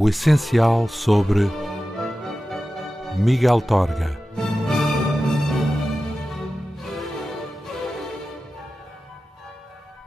O essencial sobre Miguel Torga.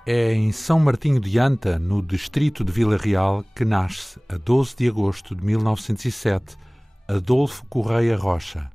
É em São Martinho de Anta, no distrito de Vila Real, que nasce, a 12 de agosto de 1907, Adolfo Correia Rocha.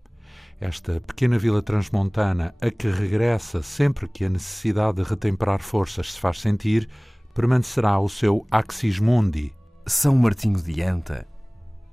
Esta pequena vila transmontana, a que regressa sempre que a necessidade de retemperar forças se faz sentir, permanecerá o seu Axis Mundi. São Martinho de Anta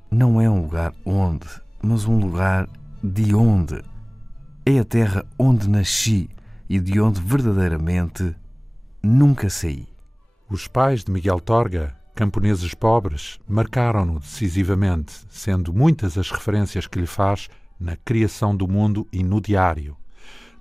não é um lugar onde, mas um lugar de onde. É a terra onde nasci e de onde verdadeiramente nunca saí. Os pais de Miguel Torga, camponeses pobres, marcaram-no decisivamente, sendo muitas as referências que lhe faz na criação do mundo e no diário.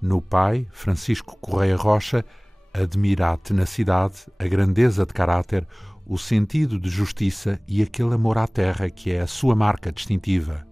No pai, Francisco Correia Rocha, admira a tenacidade, a grandeza de caráter, o sentido de justiça e aquele amor à terra que é a sua marca distintiva.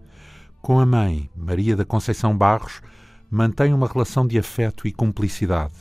Com a mãe, Maria da Conceição Barros, mantém uma relação de afeto e cumplicidade.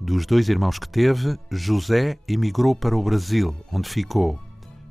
Dos dois irmãos que teve, José emigrou para o Brasil, onde ficou.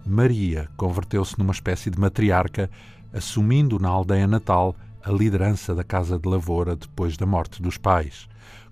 Maria converteu-se numa espécie de matriarca, assumindo na aldeia natal a liderança da Casa de Lavoura depois da morte dos pais.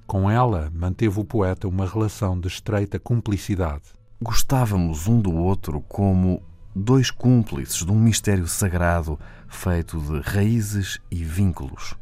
Com ela, manteve o poeta uma relação de estreita cumplicidade. Gostávamos um do outro como dois cúmplices de um mistério sagrado feito de raízes e vínculos.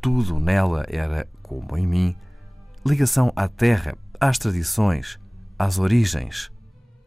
Tudo nela era, como em mim, ligação à terra, às tradições, às origens.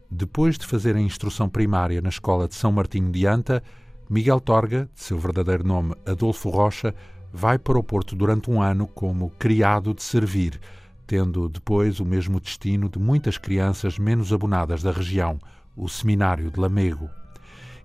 Depois de fazer a instrução primária na escola de São Martinho de Anta, Miguel Torga, de seu verdadeiro nome Adolfo Rocha, vai para o Porto durante um ano como criado de servir, tendo depois o mesmo destino de muitas crianças menos abonadas da região, o Seminário de Lamego.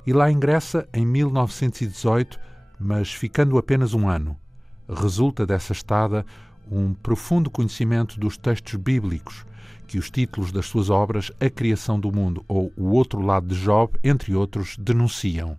E lá ingressa em 1918, mas ficando apenas um ano. Resulta dessa estada um profundo conhecimento dos textos bíblicos, que os títulos das suas obras, A Criação do Mundo ou O Outro Lado de Job, entre outros, denunciam.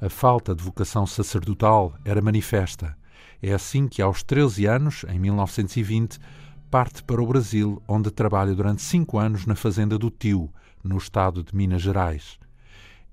A falta de vocação sacerdotal era manifesta. É assim que, aos 13 anos, em 1920, parte para o Brasil, onde trabalha durante cinco anos na fazenda do tio, no estado de Minas Gerais.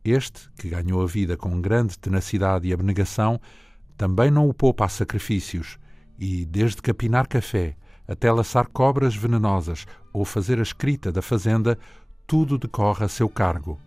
Este, que ganhou a vida com grande tenacidade e abnegação, também não o poupa a sacrifícios e, desde capinar café até laçar cobras venenosas ou fazer a escrita da fazenda, tudo decorre a seu cargo.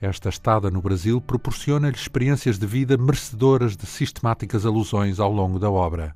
Esta estada no Brasil proporciona-lhe experiências de vida merecedoras de sistemáticas alusões ao longo da obra.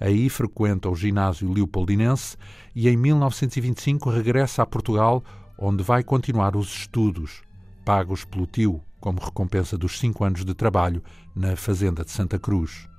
Aí frequenta o ginásio leopoldinense e em 1925 regressa a Portugal, onde vai continuar os estudos, pagos pelo tio como recompensa dos cinco anos de trabalho na fazenda de Santa Cruz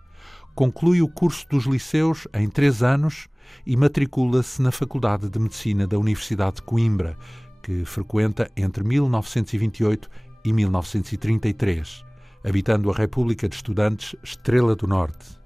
conclui o curso dos liceus em três anos e matricula-se na Faculdade de Medicina da Universidade de Coimbra, que frequenta entre 1928 e 1933, habitando a República de Estudantes Estrela do Norte.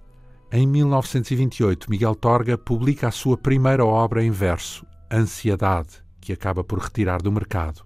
Em 1928, Miguel Torga publica a sua primeira obra em verso, Ansiedade, que acaba por retirar do mercado.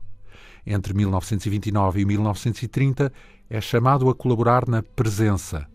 Entre 1929 e 1930, é chamado a colaborar na Presença,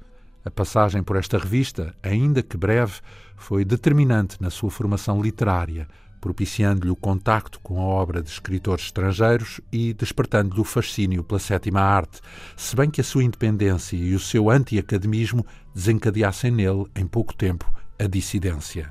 a passagem por esta revista, ainda que breve, foi determinante na sua formação literária, propiciando-lhe o contacto com a obra de escritores estrangeiros e despertando-lhe o fascínio pela sétima arte, se bem que a sua independência e o seu anti-academismo desencadeassem nele, em pouco tempo, a dissidência.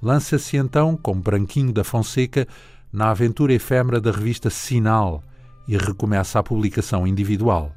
Lança-se então, como Branquinho da Fonseca, na aventura efêmera da revista Sinal e recomeça a publicação individual.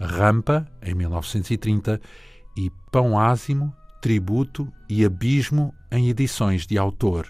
Rampa, em 1930, e Pão Ázimo, Tributo e Abismo em edições de autor.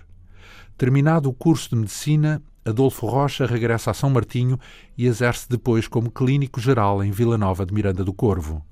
Terminado o curso de medicina, Adolfo Rocha regressa a São Martinho e exerce depois como clínico geral em Vila Nova de Miranda do Corvo.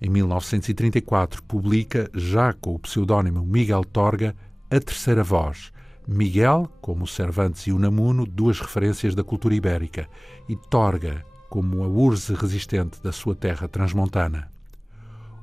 Em 1934 publica, já com o pseudónimo Miguel Torga, A Terceira Voz. Miguel, como Cervantes e Unamuno, duas referências da cultura ibérica, e Torga, como a urze resistente da sua terra transmontana.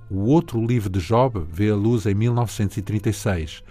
O outro livro de Job vê a luz em 1936,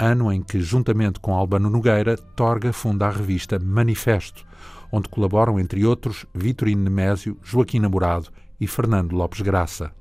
ano em que, juntamente com Albano Nogueira, Torga funda a revista Manifesto, onde colaboram, entre outros, Vitorino Nemésio, Joaquim Namorado e Fernando Lopes Graça.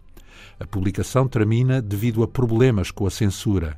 A publicação termina devido a problemas com a censura.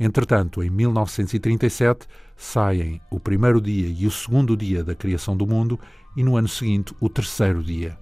Entretanto, em 1937, saem o primeiro dia e o segundo dia da criação do mundo e, no ano seguinte, o terceiro dia.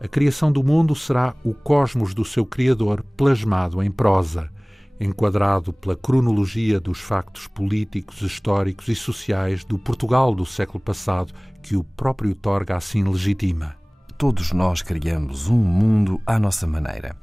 A criação do mundo será o cosmos do seu Criador plasmado em prosa, enquadrado pela cronologia dos factos políticos, históricos e sociais do Portugal do século passado que o próprio Torga assim legitima. Todos nós criamos um mundo à nossa maneira.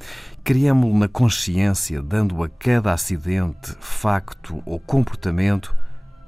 Criamos-lo na consciência, dando a cada acidente, facto ou comportamento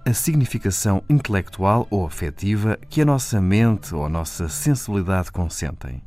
a significação intelectual ou afetiva que a nossa mente ou a nossa sensibilidade consentem.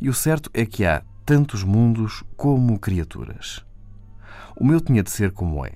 E o certo é que há tantos mundos como criaturas. O meu tinha de ser como é.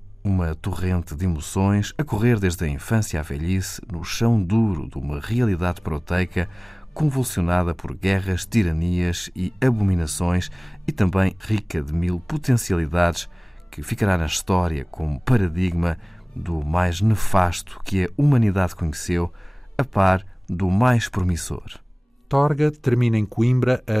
Uma torrente de emoções a correr desde a infância à velhice no chão duro de uma realidade proteica convulsionada por guerras, tiranias e abominações e também rica de mil potencialidades que ficará na história como paradigma do mais nefasto que a humanidade conheceu, a par do mais promissor. Torga termina em Coimbra a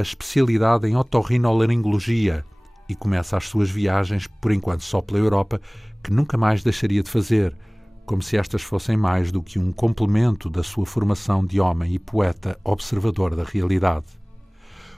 especialidade em otorrinolaringologia e começa as suas viagens, por enquanto só pela Europa, que nunca mais deixaria de fazer, como se estas fossem mais do que um complemento da sua formação de homem e poeta observador da realidade.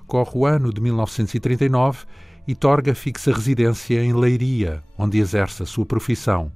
Corre o ano de 1939 e Torga fixa residência em Leiria, onde exerce a sua profissão.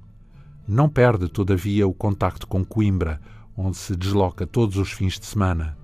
Não perde, todavia, o contacto com Coimbra, onde se desloca todos os fins de semana.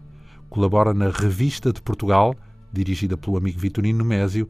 Colabora na Revista de Portugal, dirigida pelo amigo Vitorino Mésio,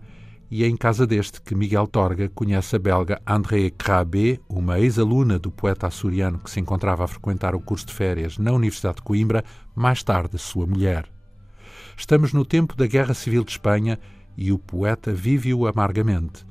e é em casa deste que Miguel Torga conhece a belga André Crabé, uma ex-aluna do poeta açoriano que se encontrava a frequentar o curso de férias na Universidade de Coimbra, mais tarde sua mulher. Estamos no tempo da Guerra Civil de Espanha e o poeta vive-o amargamente.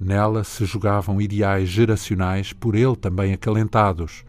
Nela se jogavam ideais geracionais, por ele também acalentados.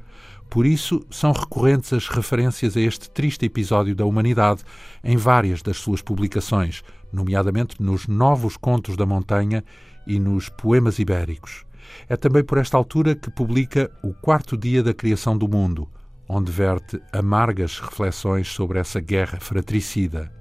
Por isso, são recorrentes as referências a este triste episódio da humanidade em várias das suas publicações, nomeadamente nos Novos Contos da Montanha e nos Poemas Ibéricos. É também por esta altura que publica O Quarto Dia da Criação do Mundo, onde verte amargas reflexões sobre essa guerra fratricida.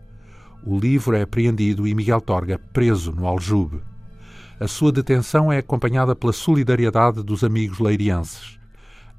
O livro é apreendido e Miguel Torga preso no Aljube. A sua detenção é acompanhada pela solidariedade dos amigos leirienses.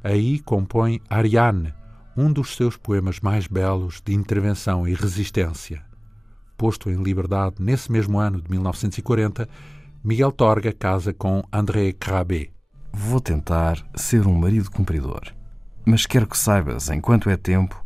Aí compõe Ariane, um dos seus poemas mais belos de intervenção e resistência. Posto em liberdade nesse mesmo ano de 1940, Miguel Torga casa com André Crabé. Vou tentar ser um marido cumpridor, mas quero que saibas, enquanto é tempo,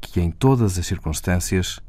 que em todas as circunstâncias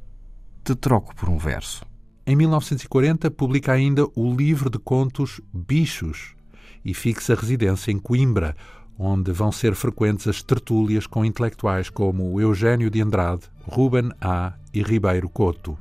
te troco por um verso. Em 1940, publica ainda o livro de contos Bichos e fixa residência em Coimbra, onde vão ser frequentes as tertúlias com intelectuais como Eugênio de Andrade, Ruben A. e Ribeiro Couto.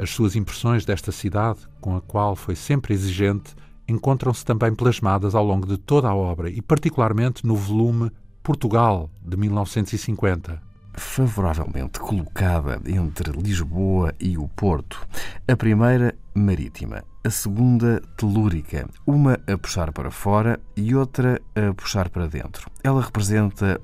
As suas impressões desta cidade, com a qual foi sempre exigente, encontram-se também plasmadas ao longo de toda a obra e, particularmente, no volume Portugal, de 1950 favoravelmente colocada entre Lisboa e o Porto. A primeira, marítima. A segunda, telúrica. Uma a puxar para fora e outra a puxar para dentro. Ela representa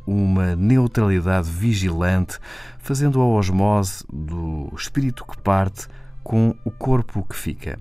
uma neutralidade vigilante, fazendo a osmose do espírito que parte com o corpo que fica.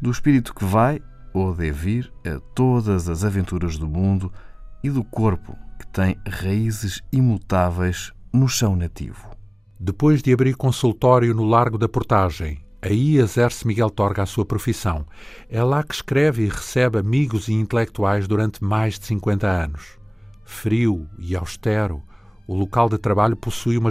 Do espírito que vai, ou deve ir, a todas as aventuras do mundo e do corpo que tem raízes imutáveis no chão nativo. Depois de abrir consultório no Largo da Portagem, aí exerce Miguel Torga a sua profissão. É lá que escreve e recebe amigos e intelectuais durante mais de 50 anos. Frio e austero, o local de trabalho possui uma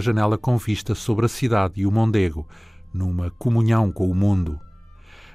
janela com vista sobre a cidade e o Mondego, numa comunhão com o mundo.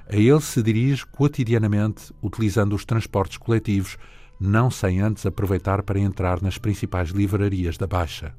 A ele se dirige cotidianamente, utilizando os transportes coletivos, não sem antes aproveitar para entrar nas principais livrarias da Baixa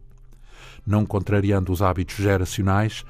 não contrariando os hábitos geracionais,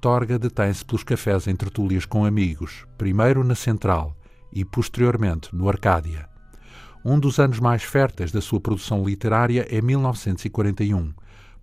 Torga detém-se pelos cafés em tertúlias com amigos, primeiro na Central e posteriormente no Arcádia. Um dos anos mais férteis da sua produção literária é 1941.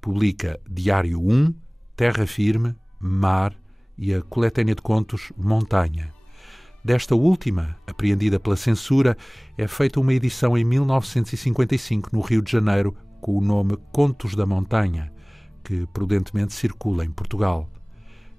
Publica Diário 1, Terra Firme, Mar e a coletânea de contos Montanha. Desta última, apreendida pela censura, é feita uma edição em 1955 no Rio de Janeiro com o nome Contos da Montanha, que prudentemente circula em Portugal.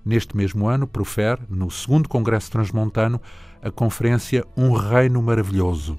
Neste mesmo ano, profere, no segundo Congresso Transmontano, a conferência Um Reino Maravilhoso.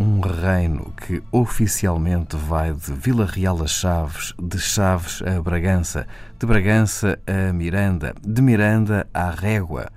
Um reino que oficialmente vai de Vila Real a Chaves, de Chaves a Bragança, de Bragança a Miranda, de Miranda à Régua.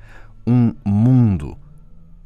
Um mundo,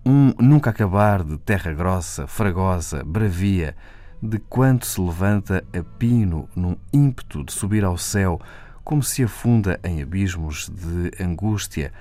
um nunca acabar de terra grossa, fragosa, bravia, de quanto se levanta a pino num ímpeto de subir ao céu, como se afunda em abismos de angústia,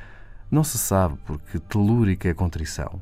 não se sabe porque telúrica contrição.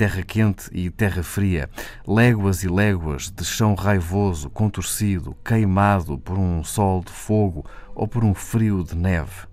Terra quente e terra fria, léguas e léguas de chão raivoso, contorcido, queimado por um sol de fogo ou por um frio de neve.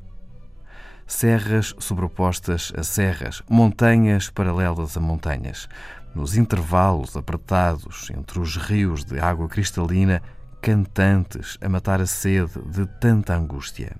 Serras sobrepostas a serras, montanhas paralelas a montanhas, nos intervalos apertados entre os rios de água cristalina, cantantes a matar a sede de tanta angústia.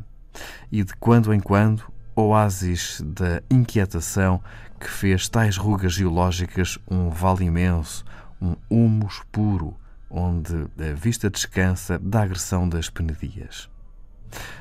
E de quando em quando oásis da inquietação que fez tais rugas geológicas um vale imenso, um humus puro, onde a vista descansa da agressão das penedias.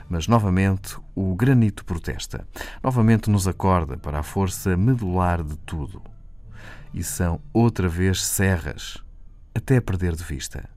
Mas novamente o granito protesta, novamente nos acorda para a força medular de tudo. E são outra vez serras, até perder de vista.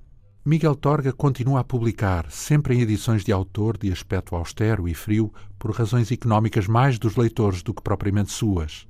Miguel Torga continua a publicar, sempre em edições de autor de aspecto austero e frio, por razões económicas mais dos leitores do que propriamente suas.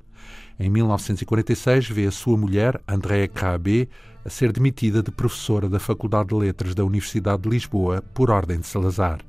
Em 1946 vê a sua mulher, Andréa Crabé, a ser demitida de professora da Faculdade de Letras da Universidade de Lisboa por ordem de Salazar.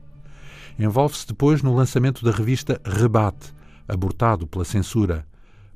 Envolve-se depois no lançamento da revista Rebate, abortado pela censura.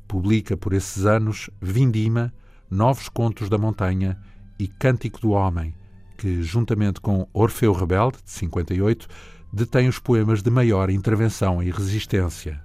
Publica por esses anos Vindima, Novos Contos da Montanha e Cântico do Homem, que, juntamente com Orfeu Rebelde, de 58, detém os poemas de maior intervenção e resistência.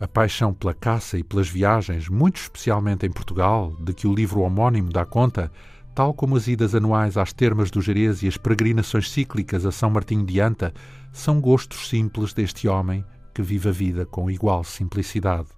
A paixão pela caça e pelas viagens, muito especialmente em Portugal, de que o livro homónimo dá conta, tal como as idas anuais às termas do Jerez e as peregrinações cíclicas a São Martinho de Anta, são gostos simples deste homem que vive a vida com igual simplicidade.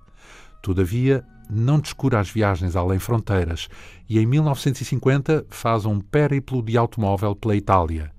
Todavia, não descura as viagens além fronteiras e em 1950 faz um périplo de automóvel pela Itália.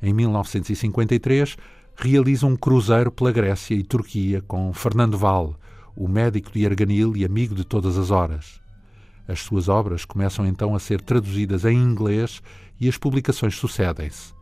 Em 1953 realiza um cruzeiro pela Grécia e Turquia com Fernando Val, o médico de Arganil e amigo de todas as horas. As suas obras começam então a ser traduzidas em inglês e as publicações sucedem-se.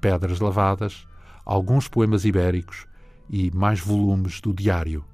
Pedras Lavadas, alguns poemas ibéricos e mais volumes do Diário.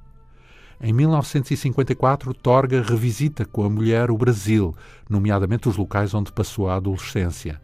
Em 1954, Torga revisita com a mulher o Brasil, nomeadamente os locais onde passou a adolescência.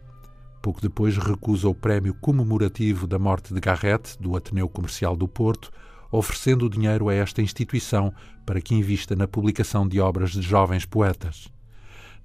Pouco depois recusa o prémio comemorativo da morte de Garrett, do Ateneu Comercial do Porto, oferecendo o dinheiro a esta instituição para que invista na publicação de obras de jovens poetas.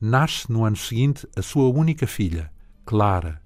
Nasce no ano seguinte a sua única filha, Clara,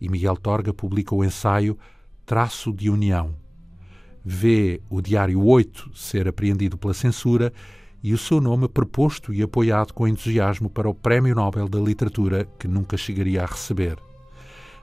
e Miguel Torga publica o ensaio Traço de União, vê o Diário 8 ser apreendido pela censura e o seu nome proposto e apoiado com entusiasmo para o Prémio Nobel da Literatura que nunca chegaria a receber.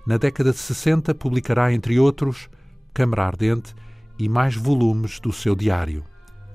Na década de 60 publicará, entre outros, Câmara Ardente e mais volumes do seu diário.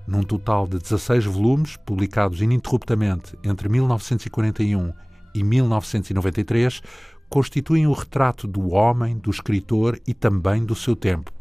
Num total de 16 volumes, publicados ininterruptamente entre 1941 e 1993, constituem o retrato do homem, do escritor e também do seu tempo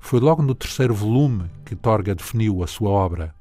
foi logo no terceiro volume que Torga definiu a sua obra.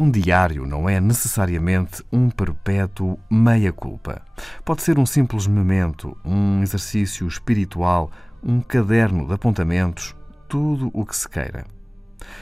Um diário não é necessariamente um perpétuo meia-culpa. Pode ser um simples memento, um exercício espiritual, um caderno de apontamentos, tudo o que se queira.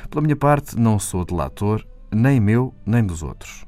Pela minha parte, não sou delator, nem meu, nem dos outros.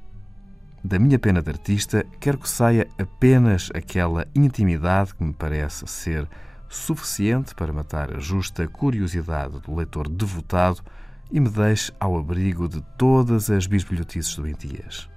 Da minha pena de artista, quero que saia apenas aquela intimidade que me parece ser suficiente para matar a justa curiosidade do leitor devotado e me deixe ao abrigo de todas as bisbilhotices doentias.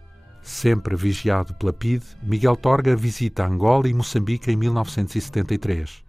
Sempre vigiado pela PIDE, Miguel Torga visita Angola e Moçambique em 1973.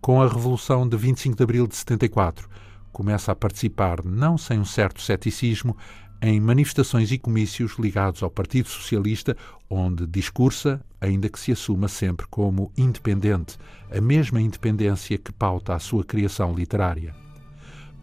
Com a Revolução de 25 de abril de 74, começa a participar, não sem um certo ceticismo, em manifestações e comícios ligados ao Partido Socialista, onde discursa, ainda que se assuma sempre como independente, a mesma independência que pauta a sua criação literária.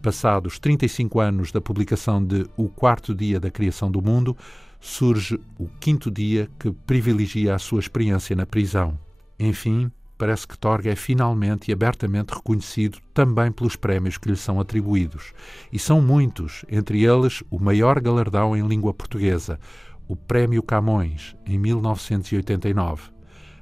Passados 35 anos da publicação de O Quarto Dia da Criação do Mundo, surge o quinto dia que privilegia a sua experiência na prisão. Enfim, parece que Torga é finalmente e abertamente reconhecido também pelos prémios que lhe são atribuídos. E são muitos, entre eles o maior galardão em língua portuguesa, o Prémio Camões, em 1989.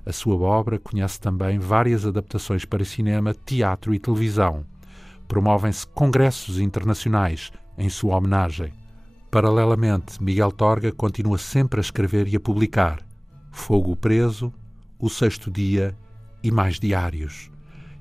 A sua obra conhece também várias adaptações para cinema, teatro e televisão. Promovem-se congressos internacionais em sua homenagem. Paralelamente, Miguel Torga continua sempre a escrever e a publicar Fogo Preso, O Sexto Dia e mais diários.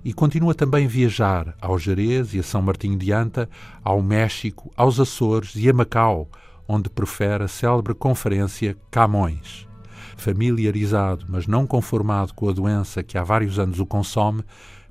E continua também a viajar ao Jerez e a São Martinho de Anta, ao México, aos Açores e a Macau, onde profere a célebre conferência Camões. Familiarizado, mas não conformado com a doença que há vários anos o consome,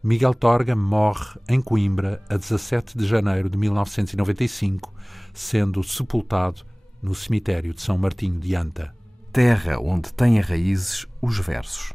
Miguel Torga morre em Coimbra a 17 de janeiro de 1995, sendo sepultado no cemitério de São Martinho de Anta. Terra onde têm raízes os versos.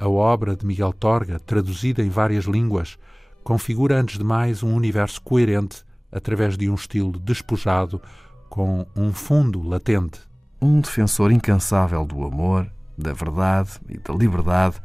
A obra de Miguel Torga, traduzida em várias línguas, configura antes de mais um universo coerente através de um estilo despojado com um fundo latente. Um defensor incansável do amor, da verdade e da liberdade,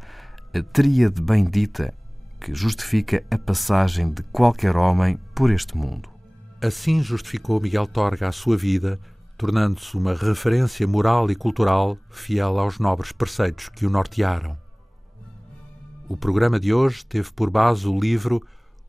a tríade bendita que justifica a passagem de qualquer homem por este mundo. Assim justificou Miguel Torga a sua vida, tornando-se uma referência moral e cultural fiel aos nobres preceitos que o nortearam. O programa de hoje teve por base o livro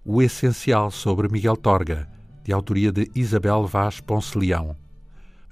O Essencial sobre Miguel Torga, de autoria de Isabel Vaz Ponce Leão.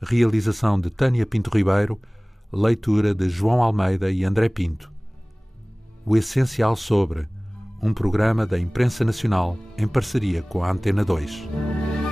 Realização de Tânia Pinto Ribeiro, leitura de João Almeida e André Pinto. O Essencial sobre um programa da Imprensa Nacional em parceria com a Antena 2.